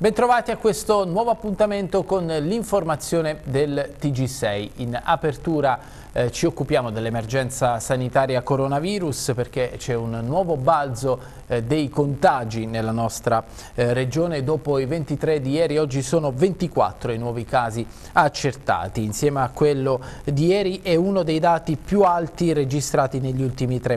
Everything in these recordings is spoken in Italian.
Bentrovati a questo nuovo appuntamento con l'informazione del TG6. In apertura eh, ci occupiamo dell'emergenza sanitaria coronavirus perché c'è un nuovo balzo eh, dei contagi nella nostra eh, regione. Dopo i 23 di ieri, oggi sono 24 i nuovi casi accertati. Insieme a quello di ieri è uno dei dati più alti registrati negli ultimi tre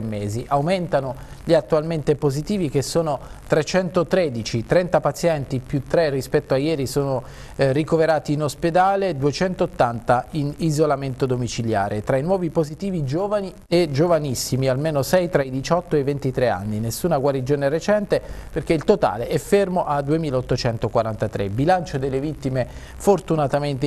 mesi. Aumentano gli attualmente positivi che sono 313, 30 pazienti più 3 rispetto a ieri sono eh, ricoverati in ospedale, 280 in isolamento domiciliare. Tra i nuovi positivi giovani e giovanissimi, almeno 6 tra i 18 e i 23 anni. Nessuna guarigione recente perché il totale è fermo a 2843. Bilancio delle vittime fortunatamente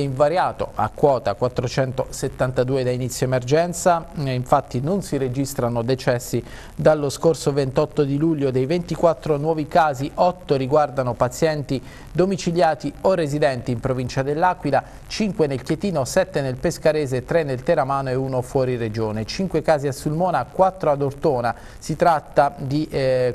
invariato a quota 472 da inizio emergenza, eh, infatti non si registrano decessi dallo scorso scorso 28 di luglio dei 24 nuovi casi, 8 riguardano pazienti domiciliati o residenti in provincia dell'Aquila, 5 nel Chietino, 7 nel Pescarese, 3 nel Teramano e 1 fuori regione. 5 casi a Sulmona, 4 ad Ortona. Si tratta di eh,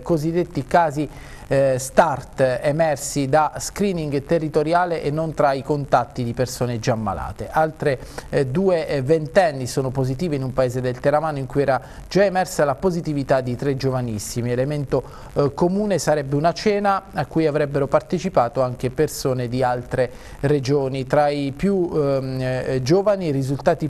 cosiddetti casi eh, start emersi da screening territoriale e non tra i contatti di persone già malate. Altre eh, due eh, ventenni sono positive in un paese del Teramano in cui era già emersa la positività di tre giovanissimi. Elemento eh, comune sarebbe una cena a cui avrebbero partecipato anche persone di altre regioni. Tra i più ehm, eh, giovani risultati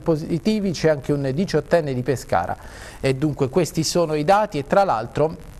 positivi c'è anche un diciottenne di Pescara e dunque questi sono i dati e tra l'altro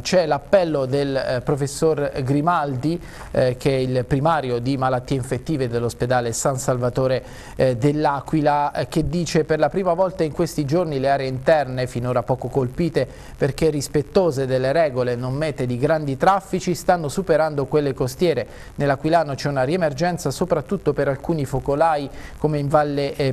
c'è l'appello del eh, professor Grimaldi, eh, che è il primario di malattie infettive dell'ospedale San Salvatore eh, dell'Aquila, eh, che dice per la prima volta in questi giorni le aree interne, finora poco colpite perché rispettose delle regole non mete di grandi traffici, stanno superando quelle costiere. Nell'Aquilano c'è una riemergenza soprattutto per alcuni focolai come in Valle eh,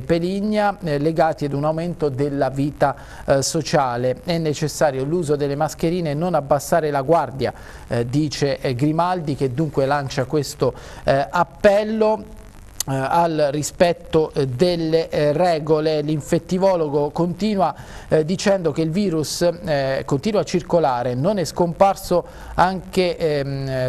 Peligna, legati ad un aumento della vita sociale. È necessario l'uso delle mascherine non abbassare la guardia, eh, dice eh, Grimaldi che dunque lancia questo eh, appello al rispetto eh, delle eh, regole. L'infettivologo continua eh, dicendo che il virus eh, continua a circolare, non è scomparso anche ehm,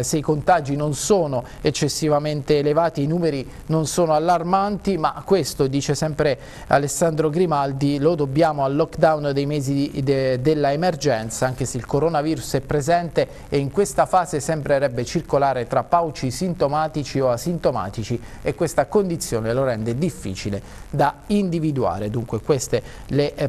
se i contagi non sono eccessivamente elevati, i numeri non sono allarmanti, ma questo, dice sempre Alessandro Grimaldi, lo dobbiamo al lockdown dei mesi de della emergenza, anche se il coronavirus è presente e in questa fase sembrerebbe circolare tra pauci sintomatici o asintomatici e questa condizione lo rende difficile da individuare. Dunque queste le eh,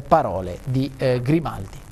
parole di eh, Grimaldi.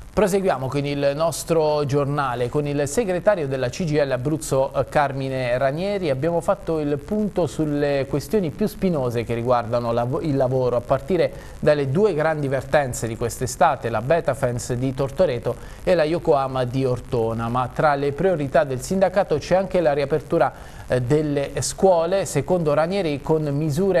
Proseguiamo con il nostro giornale, con il segretario della CGL Abruzzo eh, Carmine Ranieri. Abbiamo fatto il punto sulle questioni più spinose che riguardano il lavoro, a partire dalle due grandi vertenze di quest'estate, la Betafence di Tortoreto e la Yokohama di Ortona. Ma tra le priorità del sindacato c'è anche la riapertura delle scuole, secondo Ranieri con misure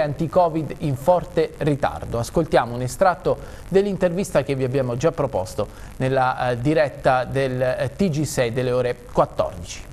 anti-Covid in forte ritardo. Ascoltiamo un estratto dell'intervista che vi abbiamo già proposto nella eh, diretta del eh, TG6 delle ore 14.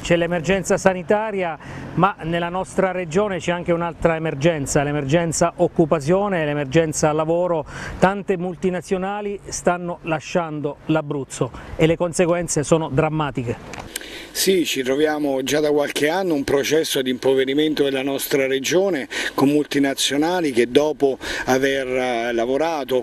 C'è l'emergenza sanitaria, ma nella nostra regione c'è anche un'altra emergenza, l'emergenza occupazione, l'emergenza lavoro. Tante multinazionali stanno lasciando l'Abruzzo e le conseguenze sono drammatiche. Sì, ci troviamo già da qualche anno un processo di impoverimento della nostra regione con multinazionali che dopo aver eh, lavorato,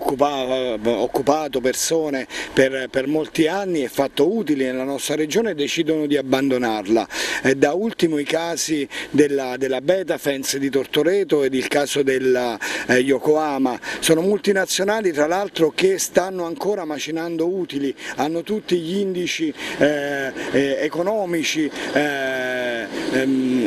occupato persone per, per molti anni e fatto utili nella nostra regione decidono di abbandonarla. Eh, da ultimo i casi della, della Betafence di Tortoreto ed il caso della eh, Yokohama. Sono multinazionali tra l'altro che stanno ancora macinando utili, hanno tutti gli indici eh, eh, economici economici eh, ehm,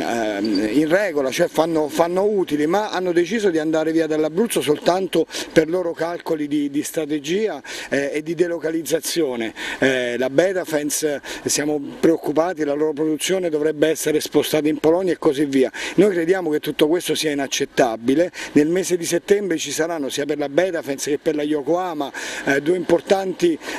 eh, in regola, cioè fanno, fanno, utili, ma hanno deciso di andare via dall'Abruzzo soltanto per loro calcoli di, di strategia eh, e di delocalizzazione. Eh, la Betafence siamo preoccupati, la loro produzione dovrebbe essere spostata in Polonia e così via. Noi crediamo che tutto questo sia inaccettabile, nel mese di settembre ci saranno sia per la Betafence che per la Yokohama eh, due importanti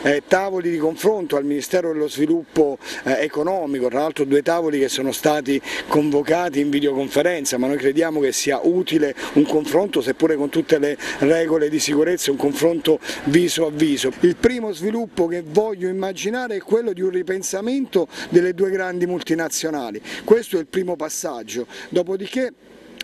eh, tavoli di confronto al Ministero dello Sviluppo economico economico, tra l'altro due tavoli che sono stati convocati in videoconferenza, ma noi crediamo che sia utile un confronto, seppure con tutte le regole di sicurezza, un confronto viso a viso. Il primo sviluppo che voglio immaginare è quello di un ripensamento delle due grandi multinazionali. Questo è il primo passaggio, dopodiché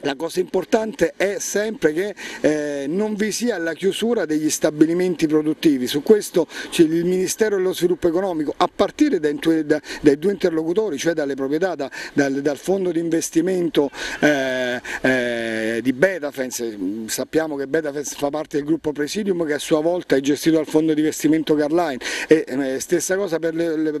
la cosa importante è sempre che eh, non vi sia la chiusura degli stabilimenti produttivi, su questo il Ministero dello Sviluppo Economico, a partire dai, dai due interlocutori, cioè dalle proprietà, da, dal, dal, fondo di investimento eh, eh, di Betafens, sappiamo che Betafens fa parte del gruppo Presidium che a sua volta è gestito dal fondo di investimento Carline, e eh, stessa cosa per, le,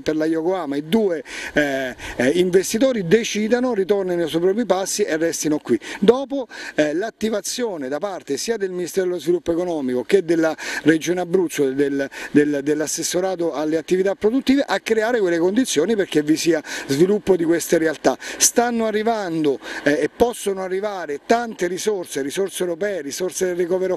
per, la Yokohama, i due eh, eh, investitori decidano, ritornino sui propri passi e restino qui. Dopo eh, l'attivazione da parte sia del Ministero dello Sviluppo Economico che della Regione Abruzzo, del, del, dell'assessorato alle attività produttive a creare quelle condizioni perché vi sia sviluppo di queste realtà. Stanno arrivando eh, e possono arrivare tante risorse, risorse europee, risorse del Recovery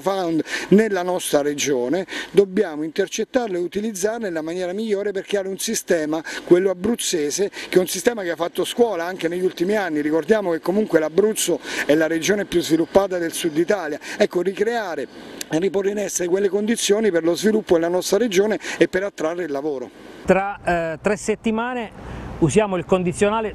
Fund nella nostra regione, dobbiamo intercettarle e utilizzarle nella maniera migliore per creare un sistema, quello abruzzese, che è un sistema che ha fatto scuola anche negli ultimi anni, ricordiamo che comunque l'Abruzzo è la regione più sviluppata del sud Italia, ecco ricreare e riporre in essere quelle condizioni per lo sviluppo della nostra regione e per attrarre il lavoro. Tra eh, tre settimane usiamo il condizionale,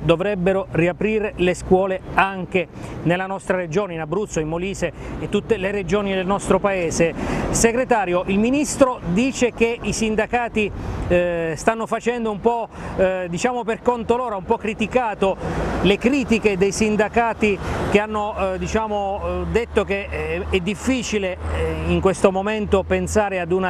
dovrebbero riaprire le scuole anche nella nostra regione, in Abruzzo, in Molise e tutte le regioni del nostro paese. Segretario, il Ministro dice che i sindacati eh, stanno facendo un po' eh, diciamo per conto loro, un po' criticato le critiche dei sindacati che hanno eh, diciamo, eh, detto che eh, è difficile eh, in questo momento pensare ad una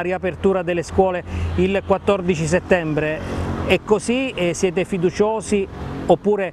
riapertura delle scuole il 14 settembre. È così? E siete fiduciosi oppure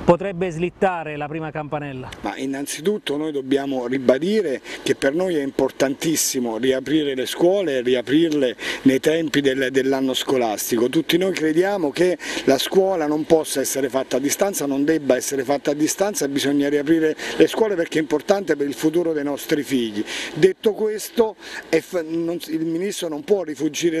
potrebbe slittare la prima campanella? Ma innanzitutto noi dobbiamo ribadire che per noi è importantissimo riaprire le scuole e riaprirle nei tempi del, dell'anno scolastico. Tutti noi crediamo che la scuola non possa essere fatta a distanza, non debba essere fatta a distanza, bisogna riaprire le scuole perché è importante per il futuro dei nostri figli. Detto questo il Ministro non può rifugire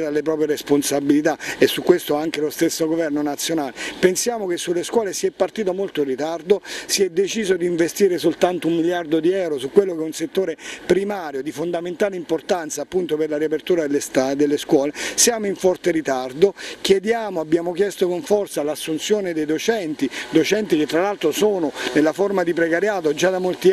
dalle proprie responsabilità e su questo anche lo stesso Governo nazionale. Pensiamo che sulle scuole si è partito molto molto ritardo, si è deciso di investire soltanto un miliardo di euro su quello che è un settore primario di fondamentale importanza appunto per la riapertura delle, delle scuole, siamo in forte ritardo, chiediamo, abbiamo chiesto con forza l'assunzione dei docenti, docenti che tra l'altro sono nella forma di precariato già da molti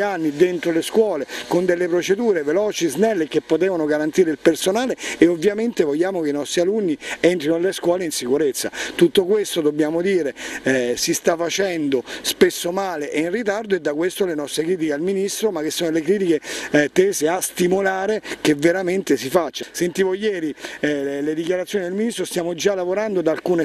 anni dentro le scuole con delle procedure veloci, snelle che potevano garantire il personale e ovviamente vogliamo che i nostri alunni entrino nelle scuole in sicurezza. Tutto questo dobbiamo dire eh, si sta facendo spesso male e in ritardo e da questo le nostre critiche al Ministro, ma che sono le critiche eh, tese a stimolare che veramente si faccia. Sentivo ieri eh, le dichiarazioni del Ministro, stiamo già lavorando da alcune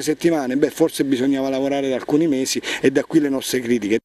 settimane, beh forse bisognava lavorare da alcuni mesi e da qui le nostre critiche.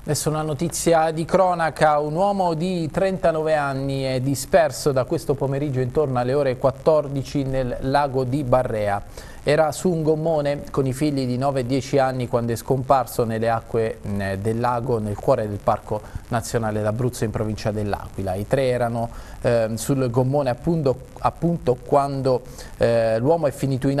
Adesso una notizia di cronaca, un uomo di 39 anni è disperso da questo pomeriggio intorno alle ore 14 nel lago di Barrea. Era su un gommone con i figli di 9 e 10 anni quando è scomparso nelle acque del lago nel cuore del Parco Nazionale d'Abruzzo in provincia dell'Aquila. I tre erano eh, sul gommone appunto, appunto quando eh, l'uomo è finito in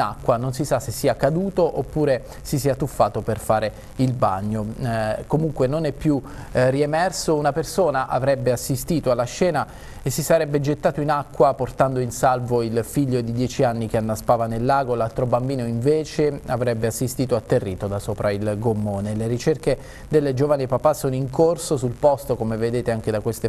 acqua, non si sa se sia caduto oppure si sia tuffato per fare il bagno. Eh, comunque non è più eh, riemerso, una persona avrebbe assistito alla scena e si sarebbe gettato in acqua portando in salvo il figlio di 10 anni che annaspava nel lago, l'altro bambino invece avrebbe assistito atterrito da sopra il gommone. Le ricerche del giovane papà sono in corso sul posto, come vedete anche da queste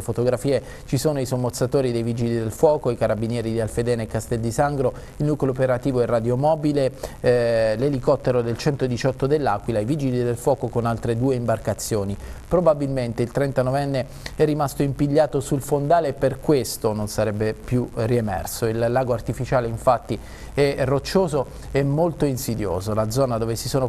fotografie, ci sono i sommozzatori dei vigili del fuoco, i carabinieri di Alfedene e Castel di Sangro, il nucleo operativo e radiomobile, eh, l'elicottero del 118 dell'Aquila, i vigili del fuoco con altre due imbarcazioni. Probabilmente il 39enne è rimasto impigliato sul fondale e per questo non sarebbe più riemerso. Il lago artificiale infatti è roccioso e molto insidioso. La zona dove si sono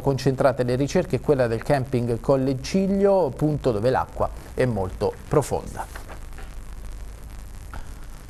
concentrate le ricerche è quella del camping Colle Ciglio, punto dove l'acqua è molto profonda.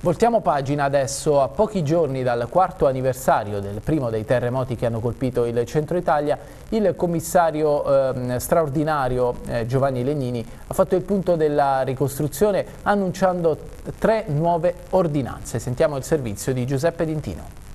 Voltiamo pagina adesso a pochi giorni dal quarto anniversario del primo dei terremoti che hanno colpito il centro Italia, il commissario eh, straordinario eh, Giovanni Legnini ha fatto il punto della ricostruzione annunciando tre nuove ordinanze. Sentiamo il servizio di Giuseppe Dintino.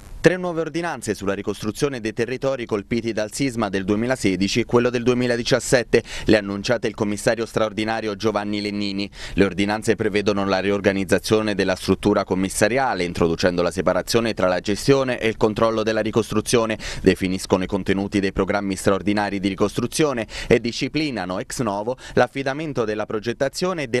Tre nuove ordinanze sulla ricostruzione dei territori colpiti dal sisma del 2016 e quello del 2017, le ha annunciate il commissario straordinario Giovanni Lennini. Le ordinanze prevedono la riorganizzazione della struttura commissariale, introducendo la separazione tra la gestione e il controllo della ricostruzione, definiscono i contenuti dei programmi straordinari di ricostruzione e disciplinano ex novo l'affidamento della progettazione e dei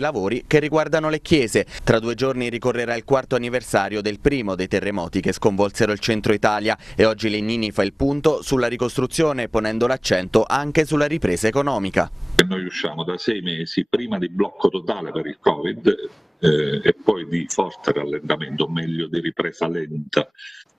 lavori che riguardano le chiese. Tra due giorni ricorrerà il quarto anniversario del primo dei terremoti che sconvolsero il centro Italia e oggi Lennini fa il punto sulla ricostruzione ponendo l'accento anche sulla ripresa economica. Noi usciamo da sei mesi prima di blocco totale per il Covid eh, e poi di forte rallentamento, o meglio di ripresa lenta,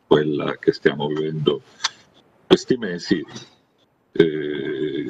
quella che stiamo vivendo questi mesi. Eh,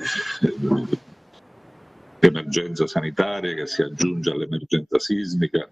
emergenza sanitaria che si aggiunge all'emergenza sismica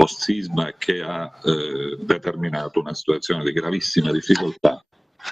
post-sisma che ha eh, determinato una situazione di gravissima difficoltà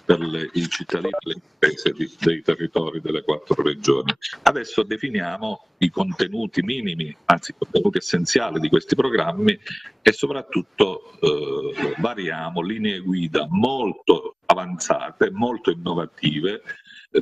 per le, i cittadini e le imprese di, dei territori delle quattro regioni. Adesso definiamo i contenuti minimi, anzi i contenuti essenziali di questi programmi e soprattutto eh, variamo linee guida molto avanzate, molto innovative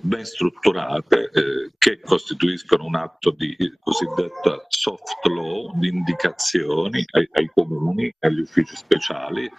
ben strutturate eh, che costituiscono un atto di cosiddetta soft law, di indicazioni ai, ai comuni, agli uffici speciali,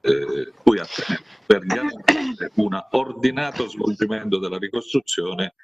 eh, cui attenere per garantire un ordinato svolgimento della ricostruzione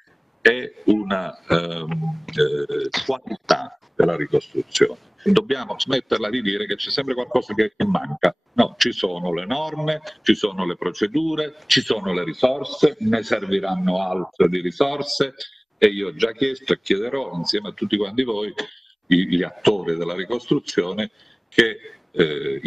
e una ehm, eh, qualità della ricostruzione dobbiamo smetterla di dire che c'è sempre qualcosa che, che, manca. No, ci sono le norme, ci sono le procedure, ci sono le risorse, ne serviranno altre di risorse e io ho già chiesto e chiederò insieme a tutti quanti voi, gli attori della ricostruzione, che eh,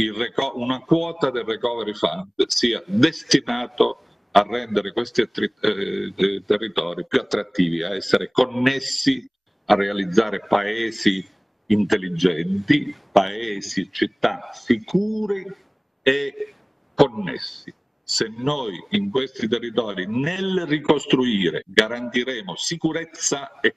una quota del recovery fund sia destinato a rendere questi eh, eh, territori più attrattivi, a essere connessi, a realizzare paesi intelligenti, paesi, città sicuri e connessi. Se noi in questi territori nel ricostruire garantiremo sicurezza e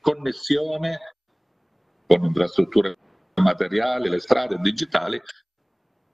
connessione con infrastrutture materiali, le strade digitali,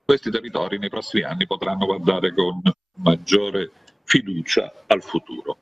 questi territori nei prossimi anni potranno guardare con maggiore fiducia al futuro.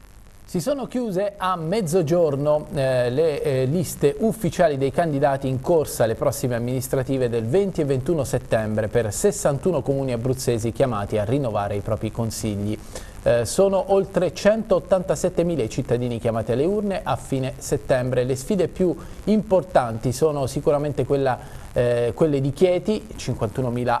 Si sono chiuse a mezzogiorno eh, le eh, liste ufficiali dei candidati in corsa alle prossime amministrative del 20 e 21 settembre per 61 comuni abruzzesi chiamati a rinnovare i propri consigli. Eh, sono oltre 187.000 i cittadini chiamati alle urne a fine settembre. Le sfide più importanti sono sicuramente quella eh, quelle di Chieti, 51.000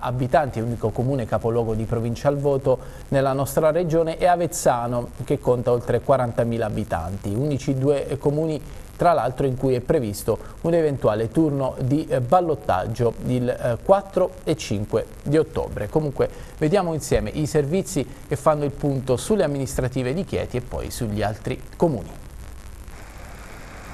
abitanti, unico comune capoluogo di provincia al voto nella nostra regione, e Avezzano che conta oltre 40.000 abitanti, unici due comuni tra l'altro in cui è previsto un eventuale turno di eh, ballottaggio il eh, 4 e 5 di ottobre. Comunque vediamo insieme i servizi che fanno il punto sulle amministrative di Chieti e poi sugli altri comuni.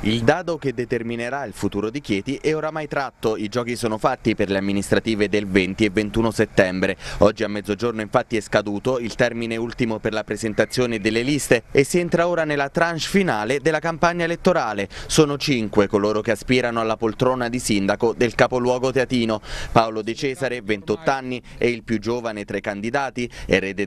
Il dado che determinerà il futuro di Chieti è oramai tratto, i giochi sono fatti per le amministrative del 20 e 21 settembre. Oggi a mezzogiorno infatti è scaduto il termine ultimo per la presentazione delle liste e si entra ora nella tranche finale della campagna elettorale. Sono cinque coloro che aspirano alla poltrona di sindaco del capoluogo teatino. Paolo De Cesare, 28 anni, è il più giovane tra i candidati, erede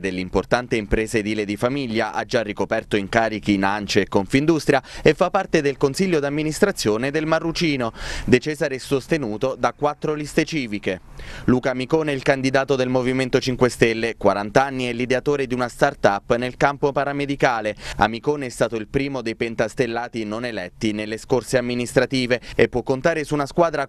dell'importante impresa edile di famiglia, ha già ricoperto incarichi in ANCE e Confindustria e fa parte del Consiglio consiglio d'amministrazione del Marrucino. De Cesare sostenuto da quattro liste civiche. Luca Micone è il candidato del Movimento 5 Stelle, 40 anni e l'ideatore di una start-up nel campo paramedicale. Amicone è stato il primo dei pentastellati non eletti nelle scorse amministrative e può contare su una squadra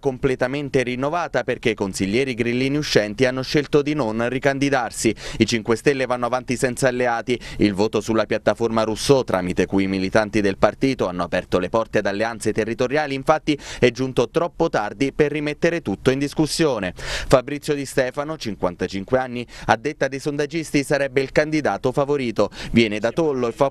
completamente rinnovata perché i consiglieri grillini uscenti hanno scelto di non ricandidarsi. I 5 Stelle vanno avanti senza alleati. Il voto sulla piattaforma Rousseau, tramite cui i militanti del partito hanno aperto le porte ad alleanze territoriali infatti è giunto troppo tardi per rimettere tutto in discussione. Fabrizio Di Stefano, 55 anni, a detta dei sondaggisti sarebbe il candidato favorito. Viene da Tollo e fa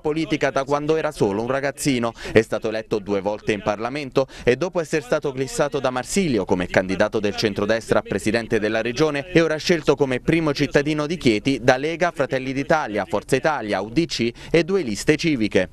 politica da quando era solo un ragazzino. È stato eletto due volte in Parlamento e dopo essere stato glissato da Marsilio come candidato del centrodestra a presidente della regione è ora scelto come primo cittadino di Chieti da Lega, Fratelli d'Italia, Forza Italia, UDC e due liste civiche.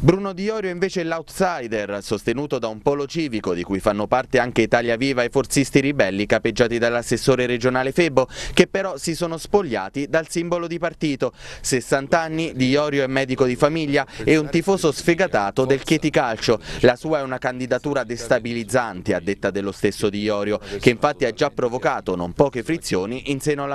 Bruno Di Iorio invece è l'outsider, sostenuto da un polo civico di cui fanno parte anche Italia Viva e forzisti ribelli capeggiati dall'assessore regionale Febo, che però si sono spogliati dal simbolo di partito. 60 anni, Di Iorio è medico di famiglia e un tifoso sfegatato del Chieti Calcio. La sua è una candidatura destabilizzante, a detta dello stesso Di Iorio, che infatti ha già provocato non poche frizioni in seno alla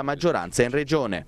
maggioranza in regione.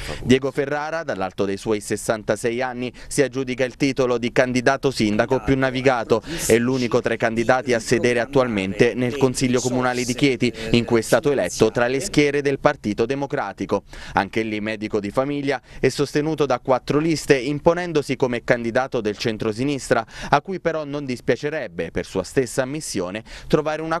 Diego Ferrara, dall'alto dei suoi 66 anni, si aggiudica il titolo di candidato candidato sindaco più navigato, è l'unico tra i candidati a sedere attualmente nel Consiglio Comunale di Chieti, in cui è stato eletto tra le schiere del Partito Democratico. Anche lì medico di famiglia è sostenuto da quattro liste, imponendosi come candidato del centro-sinistra, a cui però non dispiacerebbe, per sua stessa ammissione, trovare una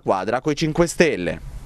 quadra coi 5 Stelle.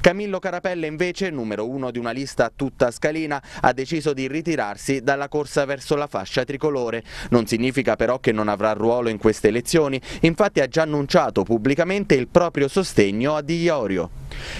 Camillo Carapelle invece, numero uno di una lista tutta scalina, ha deciso di ritirarsi dalla corsa verso la fascia tricolore. Non significa però che non avrà ruolo in queste elezioni, infatti ha già annunciato pubblicamente il proprio sostegno a Di Iorio.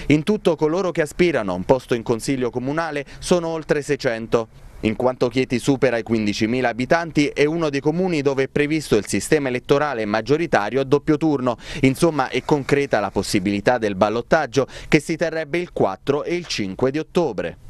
In tutto coloro che aspirano a un posto in consiglio comunale sono oltre 600. In quanto Chieti supera i 15.000 abitanti è uno dei comuni dove è previsto il sistema elettorale maggioritario a doppio turno, insomma è concreta la possibilità del ballottaggio che si terrebbe il 4 e il 5 di ottobre.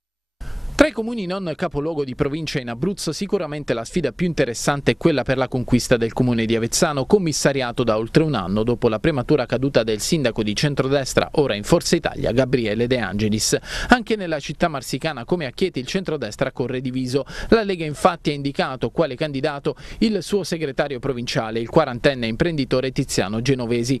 Tra i comuni non capoluogo di provincia in Abruzzo sicuramente la sfida più interessante è quella per la conquista del comune di Avezzano, commissariato da oltre un anno dopo la prematura caduta del sindaco di centrodestra, ora in Forza Italia, Gabriele De Angelis. Anche nella città marsicana come a Chieti il centrodestra corre diviso. La Lega infatti ha indicato quale candidato il suo segretario provinciale, il quarantenne imprenditore Tiziano Genovesi,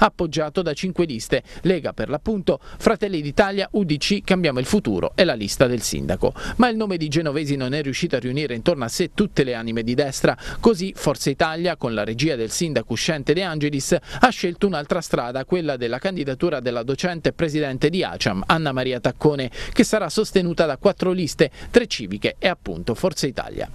appoggiato da cinque liste, Lega per l'appunto, Fratelli d'Italia, UDC, Cambiamo il futuro e la lista del sindaco ma il nome di Genovesi non è riuscito a riunire intorno a sé tutte le anime di destra, così Forza Italia, con la regia del sindaco uscente De Angelis, ha scelto un'altra strada, quella della candidatura della docente presidente di Aciam, Anna Maria Taccone, che sarà sostenuta da quattro liste, tre civiche e appunto Forza Italia.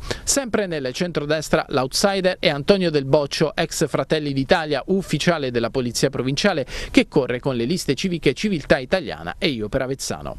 Sempre nel centrodestra l'outsider è Antonio Del Boccio, ex Fratelli d'Italia, ufficiale della Polizia Provinciale, che corre con le liste civiche Civiltà Italiana e Io per Avezzano.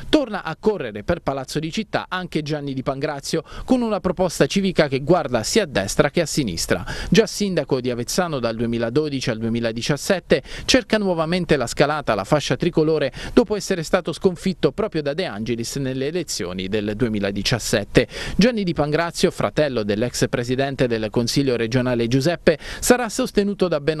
Torna a correre per Palazzo di città anche Gianni Di Pangrazio con una proposta civica che guarda sia a destra che a sinistra. Già sindaco di Avezzano dal 2012 al 2017 cerca nuovamente la scalata alla fascia tricolore dopo essere stato sconfitto proprio da De Angelis nelle elezioni del 2017. Gianni Di Pangrazio, fratello dell'ex presidente del Consiglio regionale Giuseppe, sarà sostenuto da ben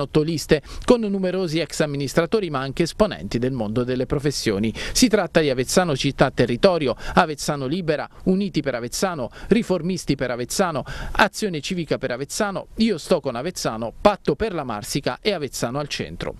otto liste con numerosi ex amministratori ma anche esponenti del mondo delle professioni. Si tratta di Avezzano città territorio, Avezzano Avezzano Libera, Uniti per Avezzano, Riformisti per Avezzano, Azione Civica per Avezzano, Io sto con Avezzano, Patto per la Marsica e Avezzano al centro.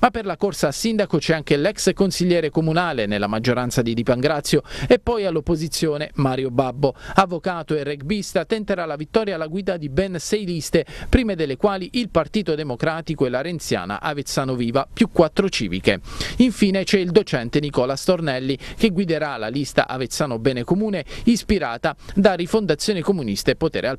Ma per la corsa a sindaco c'è anche l'ex consigliere comunale nella maggioranza di Di Pangrazio e poi all'opposizione Mario Babbo. Avvocato e rugbista tenterà la vittoria alla guida di ben sei liste, prime delle quali il Partito Democratico e la Renziana Avezzano Viva, più quattro civiche. Infine c'è il docente Nicola Stornelli che guiderà la lista Avezzano Bene Comune ispirata da Rifondazione Comunista e Potere al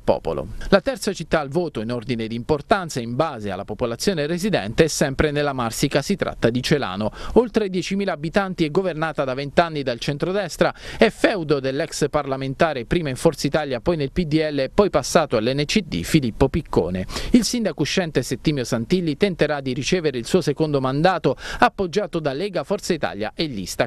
Popolo. La terza città al voto in ordine di importanza in base alla popolazione residente è sempre nella Marsica si tratta di Celano. Oltre 10.000 abitanti e governata da 20 anni dal centrodestra, è feudo dell'ex parlamentare prima in Forza Italia, poi nel PDL e poi passato all'NCD Filippo Piccone. Il sindaco uscente Settimio Santilli tenterà di ricevere il suo secondo mandato appoggiato da Lega, Forza Italia e Lista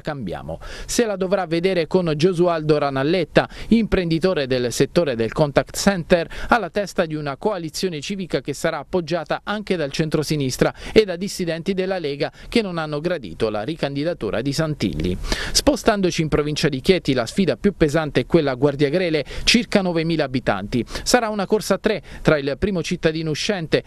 Cambiamo. Se la dovrà vedere con Giosualdo Ranalletta, imprenditore del settore del contact center, alla testa di una coalizione civica che sarà appoggiata anche dal centrosinistra e da dissidenti della Lega che non hanno gradito la ricandidatura di Santilli. Spostandoci in provincia di Chieti, la sfida più pesante è quella a Guardiagrele, circa 9.000 abitanti. Sarà una corsa a tre tra il primo cittadino uscente,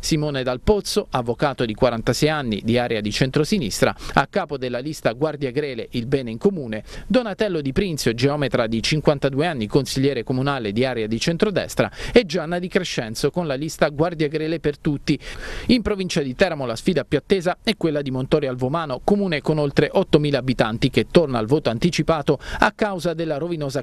Simone Dal Pozzo, avvocato di 46 anni di area di centrosinistra, a capo della lista Guardiagrele Il Bene in Comune, Donatello Di Prinzio, geometra di 52 anni, consigliere comunale di area di centrodestra, e Gianna Di Crescenzo con la lista Guardiagrele per tutti. In provincia di Teramo la sfida più attesa sinistra quella di Montorio Alvomano, comune con oltre 8.000 abitanti che torna al voto anticipato a causa della rovinosa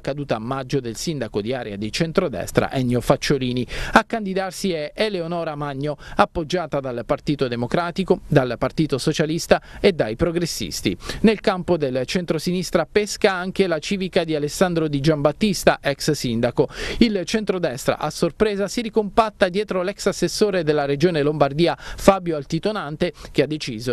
caduta a maggio del sindaco di area di centrodestra Ennio Facciolini. A candidarsi è Eleonora Magno, appoggiata dal Partito Democratico, dal Partito Socialista e dai progressisti. Nel campo del centrosinistra pesca anche la civica di Alessandro Di Giambattista, ex sindaco. Il centrodestra a sorpresa si ricompatta dietro l'ex assessore della regione Lombardia Fabio Altitonante che ha deciso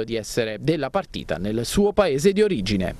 di essere della partita nel suo paese di origine.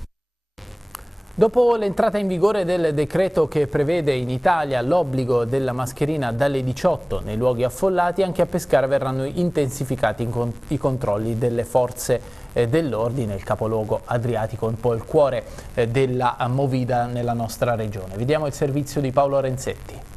Dopo l'entrata in vigore del decreto che prevede in Italia l'obbligo della mascherina dalle 18 nei luoghi affollati, anche a Pescara verranno intensificati i controlli delle forze eh, dell'ordine, il capoluogo adriatico, un po' il cuore eh, della movida nella nostra regione. Vediamo il servizio di Paolo Renzetti.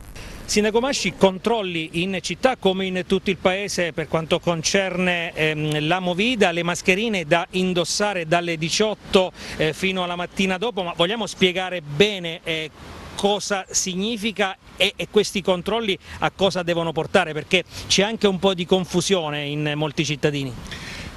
Sindaco Masci, controlli in città come in tutto il paese per quanto concerne ehm, la movida, le mascherine da indossare dalle 18 eh, fino alla mattina dopo, ma vogliamo spiegare bene eh, cosa significa e, e, questi controlli a cosa devono portare perché c'è anche un po' di confusione in molti cittadini.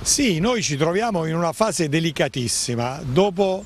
Sì, noi ci troviamo in una fase delicatissima, dopo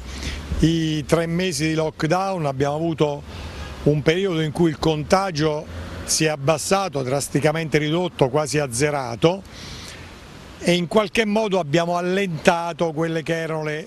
i tre mesi di lockdown abbiamo avuto un periodo in cui il contagio si è abbassato, drasticamente ridotto, quasi azzerato e in qualche modo abbiamo allentato quelle che erano le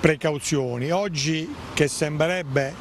precauzioni. Oggi che sembrerebbe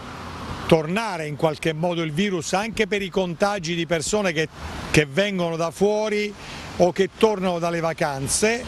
tornare in qualche modo il virus anche per i contagi di persone che, che vengono da fuori o che tornano dalle vacanze,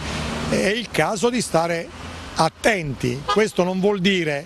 è il caso di stare attenti. Questo non vuol dire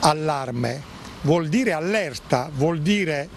allarme, vuol dire allerta, vuol dire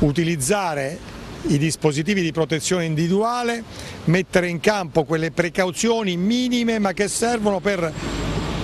utilizzare i dispositivi di protezione individuale, mettere in campo quelle precauzioni minime ma che servono per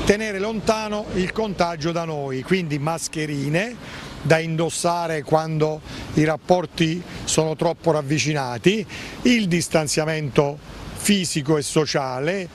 tenere lontano il contagio da noi, quindi mascherine da indossare quando i rapporti sono troppo ravvicinati, il distanziamento fisico e sociale,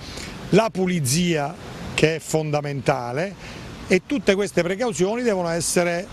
la pulizia che è fondamentale e tutte queste precauzioni devono essere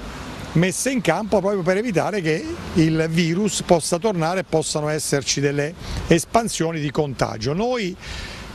messe in campo proprio per evitare che il virus possa tornare e possano esserci delle espansioni di contagio. Noi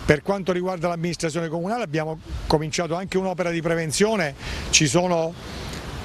per quanto riguarda l'amministrazione comunale abbiamo cominciato anche un'opera di prevenzione, ci sono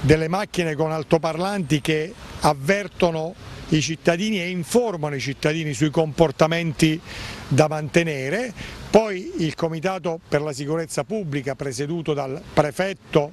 delle macchine con altoparlanti che avvertono i cittadini e informano i cittadini sui comportamenti da mantenere, poi il Comitato per la sicurezza pubblica presieduto dal prefetto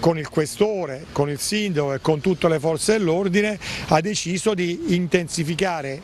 con il questore, con il sindaco e con tutte le forze dell'ordine ha deciso di intensificare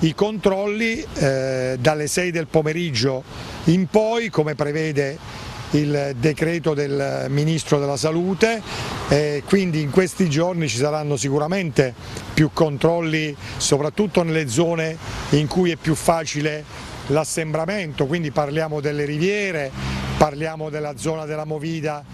i controlli eh, dalle 6 del pomeriggio in poi come prevede il decreto del Ministro della Salute e quindi in questi giorni ci saranno sicuramente più controlli soprattutto nelle zone in cui è più facile l'assembramento, quindi parliamo delle riviere, parliamo della zona della Movida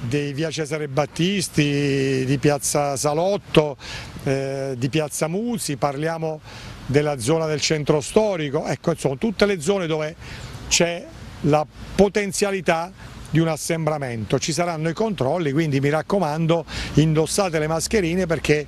di via Cesare Battisti, di piazza Salotto, eh, di piazza Musi, parliamo della zona del centro storico, ecco insomma tutte le zone dove c'è la potenzialità di un assembramento, ci saranno i controlli, quindi mi raccomando indossate le mascherine perché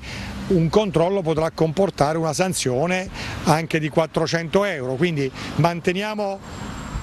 un controllo potrà comportare una sanzione anche di 400 euro, quindi manteniamo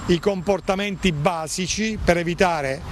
i comportamenti basici per evitare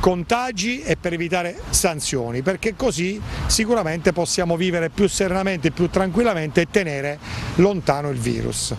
contagi e per evitare sanzioni, perché così sicuramente possiamo vivere più serenamente, più tranquillamente e tenere lontano il virus.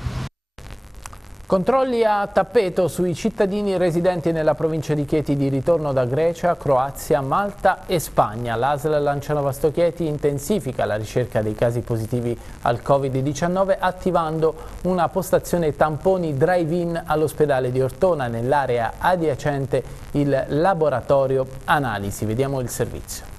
Controlli a tappeto sui cittadini residenti nella provincia di Chieti di ritorno da Grecia, Croazia, Malta e Spagna. L'ASL Lancianova Chieti intensifica la ricerca dei casi positivi al Covid-19 attivando una postazione tamponi drive-in all'ospedale di Ortona nell'area adiacente il laboratorio analisi. Vediamo il servizio.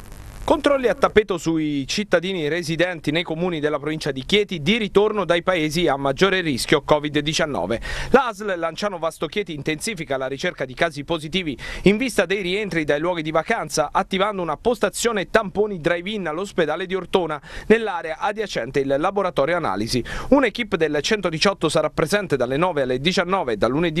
Controlli a tappeto sui cittadini residenti nei comuni della provincia di Chieti di ritorno dai paesi a maggiore rischio Covid-19. L'ASL Lanciano Vasto Chieti intensifica la ricerca di casi positivi in vista dei rientri dai luoghi di vacanza, attivando una postazione tamponi drive-in all'ospedale di Ortona, nell'area adiacente il laboratorio analisi. Un'equipe del 118 sarà presente dalle 9 alle 19 da lunedì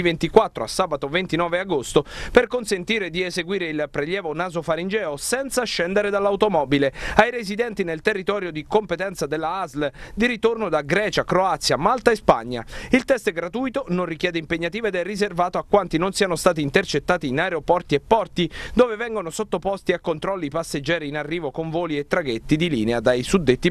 24 a sabato 29 agosto per consentire di eseguire il prelievo nasofaringeo senza scendere dall'autostrada automobile ai residenti nel territorio di competenza della ASL di ritorno da Grecia, Croazia, Malta e Spagna. Il test è gratuito, non richiede impegnative ed è riservato a quanti non siano stati intercettati in aeroporti e porti dove vengono sottoposti a controlli passeggeri in arrivo con voli e traghetti di linea dai suddetti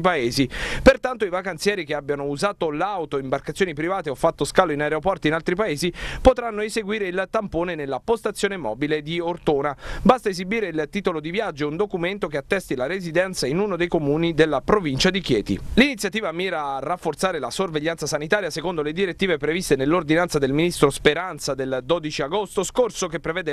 paesi. Pertanto i vacanzieri che abbiano usato l'auto, imbarcazioni private o fatto scalo in aeroporti in altri paesi potranno eseguire il tampone nella postazione mobile di Ortona. Basta esibire il titolo di viaggio e un documento che attesti la residenza in uno dei comuni della provincia di Chieti. L'iniziativa mira a rafforzare la sorveglianza sanitaria secondo le direttive previste nell'ordinanza del ministro Speranza del 12 agosto scorso che prevede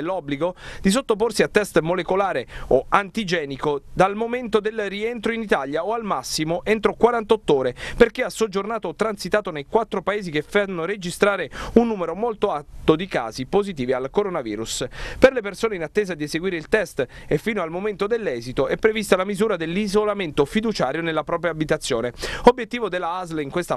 l'obbligo di sottoporsi a test molecolare o antigenico dal momento del rientro in Italia o al massimo entro 48 ore per chi ha soggiornato o transitato nei quattro paesi che fanno registrare un numero molto alto di casi positivi al coronavirus. Per le persone in attesa di eseguire il test e fino al momento dell'esito è prevista la misura dell'isolamento fiduciario nella propria abitazione. Obiettivo della ASL in questa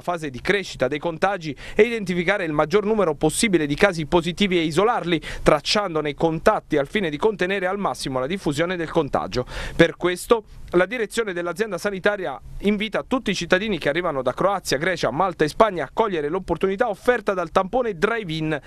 fase di crescita dei contagi è identificare il maggior numero possibile di casi positivi e isolarli, tracciandone i contatti al fine di contenere al massimo la diffusione del contagio. Per questo la direzione dell'azienda sanitaria invita tutti i cittadini che arrivano da Croazia, Grecia, Malta e Spagna a cogliere l'opportunità offerta dal tampone drive-in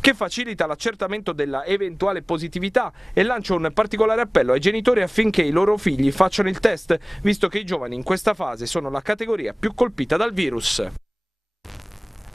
che facilita l'accertamento della eventuale positività e lancia un particolare appello ai genitori affinché i loro figli facciano il test, visto che i giovani in questa fase sono la categoria più colpita dal virus.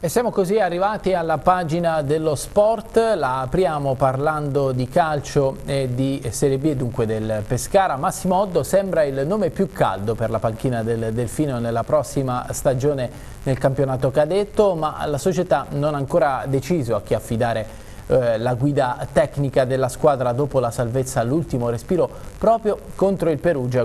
E siamo così arrivati alla pagina dello sport, la apriamo parlando di calcio e di Serie B dunque del Pescara. Massimo Oddo sembra il nome più caldo per la panchina del Delfino nella prossima stagione nel campionato cadetto, ma la società non ha ancora deciso a chi affidare eh, la guida tecnica della squadra dopo la salvezza all'ultimo respiro proprio contro il Perugia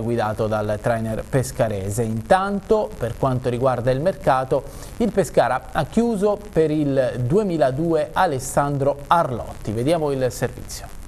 guidato dal trainer pescarese. Intanto per quanto riguarda il mercato il Pescara ha chiuso per il 2002 Alessandro Arlotti. Vediamo il servizio.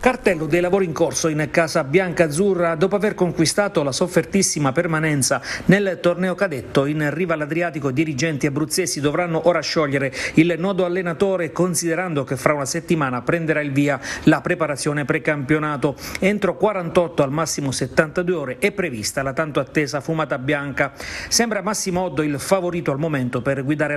Cartello dei lavori in corso in Casa Bianca Azzurra dopo aver conquistato la soffertissima permanenza nel torneo cadetto in riva all'Adriatico. Dirigenti abruzzesi dovranno ora sciogliere il nodo allenatore considerando che fra una settimana prenderà il via la preparazione precampionato. Entro 48 al massimo 72 ore è prevista la tanto attesa fumata bianca. Sembra Massimo Oddo il favorito al momento per guidare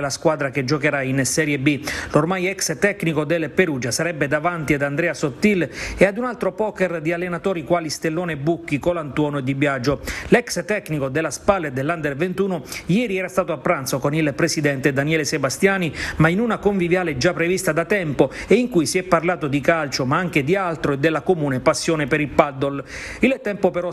la squadra che giocherà in Serie B. L'ormai ex tecnico del Perugia sarebbe davanti ad Andrea Sottil e ad un altro poker di allenatori quali Stellone Bucchi, Colantuono e Di Biagio. L'ex tecnico della Spalle dell'Under 21 ieri era stato a pranzo con il presidente Daniele Sebastiani, ma in una conviviale già prevista da tempo e in cui si è parlato di calcio, ma anche di altro e della comune passione per il paddle. Il tempo però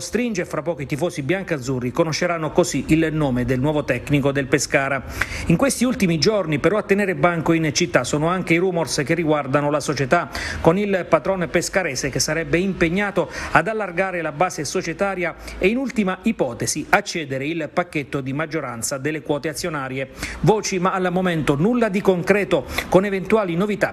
stringe e fra poco i tifosi biancazzurri conosceranno così il nome del nuovo tecnico del Pescara. In questi ultimi giorni però a tenere banco in città sono anche i rumors che riguardano la società, con il patrone pescarese Varese che sarebbe impegnato ad allargare la base societaria e in ultima ipotesi a cedere il pacchetto di maggioranza delle quote azionarie. Voci ma al momento nulla di concreto con eventuali novità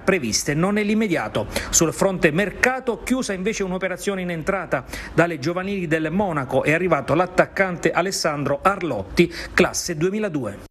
previste non nell'immediato. Sul fronte mercato chiusa invece un'operazione in entrata dalle giovanili del Monaco è arrivato l'attaccante Alessandro Arlotti classe 2002.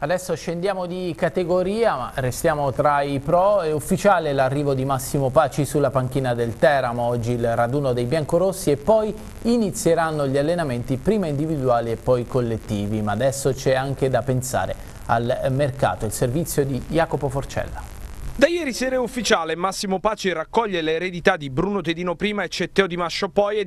Adesso scendiamo di categoria, ma restiamo tra i pro. È ufficiale l'arrivo di Massimo Paci sulla panchina del Teramo, oggi il raduno dei biancorossi e poi inizieranno gli allenamenti prima individuali e poi collettivi. Ma adesso c'è anche da pensare al mercato, il servizio di Jacopo Forcella. Da ieri sera è ufficiale, Massimo Paci raccoglie l'eredità di Bruno Tedino prima e Cetteo Di Mascio poi e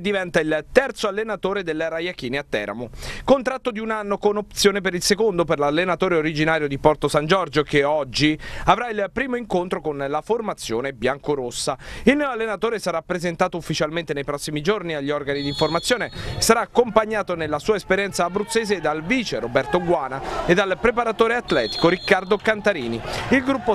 diventa il terzo allenatore della Raiachini a Teramo. Contratto di un anno con opzione per il secondo per l'allenatore originario di Porto San Giorgio che oggi avrà il primo incontro con la formazione biancorossa. Il neo allenatore sarà presentato ufficialmente nei prossimi giorni agli organi di informazione sarà accompagnato nella sua esperienza abruzzese dal vice Roberto Guana e dal preparatore atletico Riccardo Cantarini. Il gruppo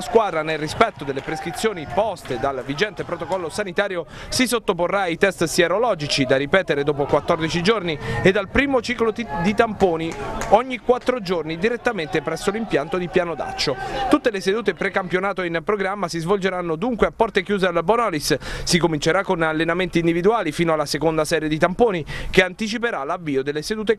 squadra nel rispetto rispetto delle prescrizioni poste dal vigente protocollo sanitario si sottoporrà ai test sierologici da ripetere dopo 14 giorni e dal primo ciclo di tamponi ogni 4 giorni direttamente presso l'impianto di Piano Daccio. Tutte le sedute precampionato in programma si svolgeranno dunque a porte chiuse al Bonolis. Si comincerà con allenamenti individuali fino alla seconda serie di tamponi che anticiperà l'avvio delle sedute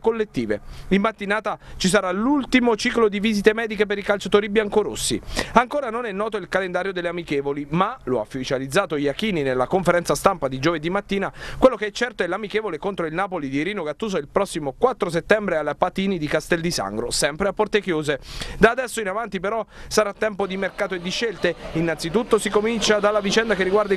collettive. In mattinata ci sarà l'ultimo ciclo di visite mediche per i calciatori biancorossi. Ancora non è noto il calendario calendario delle amichevoli, ma lo ha ufficializzato Iachini nella conferenza stampa di giovedì mattina, quello che è certo è l'amichevole contro il Napoli di Rino Gattuso il prossimo 4 settembre alla Patini di Castel di Sangro, sempre a porte chiuse. Da adesso in avanti però sarà tempo di mercato e di scelte. Innanzitutto si comincia dalla vicenda che riguarda i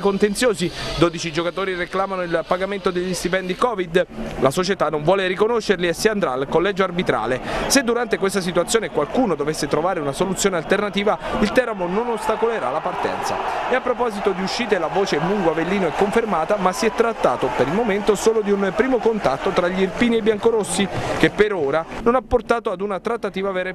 contenziosi. 12 giocatori reclamano il pagamento degli stipendi Covid. La società non vuole riconoscerli e si andrà al collegio arbitrale. Se durante questa situazione qualcuno dovesse trovare una soluzione alternativa, il Teramo non ostacolerà la partenza. E a proposito di uscite, la voce Mungo Avellino è confermata, ma si è trattato per il momento solo di un primo contatto tra gli irpini e i biancorossi, che per ora non ha portato ad una trattativa vera e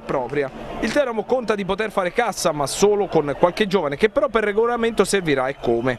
propria. Il Teramo conta di poter fare cassa, ma solo con qualche giovane, che però per regolamento servirà e come.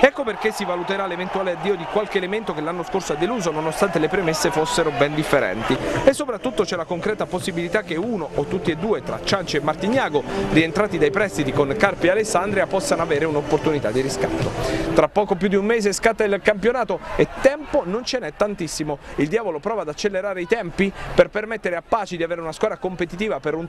Ecco perché si valuterà l'eventuale addio di qualche elemento che l'anno scorso ha deluso, nonostante le premesse fossero ben differenti. E soprattutto c'è la concreta possibilità che uno o tutti e due, tra Cianci e Martignago, rientrati dai prestiti con Carpi e Alessandria, possano avere un'opportunità di riscatto. Tra poco più di un mese scatta il campionato e tempo non ce n'è tantissimo. Il diavolo prova ad accelerare i tempi per permettere a Paci di avere una squadra competitiva per un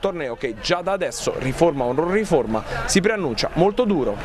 torneo che già da adesso, riforma o non riforma, si preannuncia molto duro.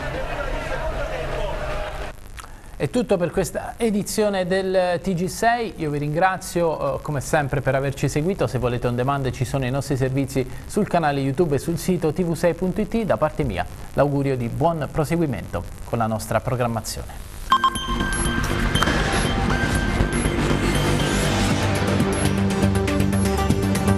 È tutto per questa edizione del TG6, io vi ringrazio eh, come sempre per averci seguito, se volete on demand ci sono i nostri servizi sul canale YouTube e sul sito tv6.it, da parte mia l'augurio di buon proseguimento con la nostra programmazione.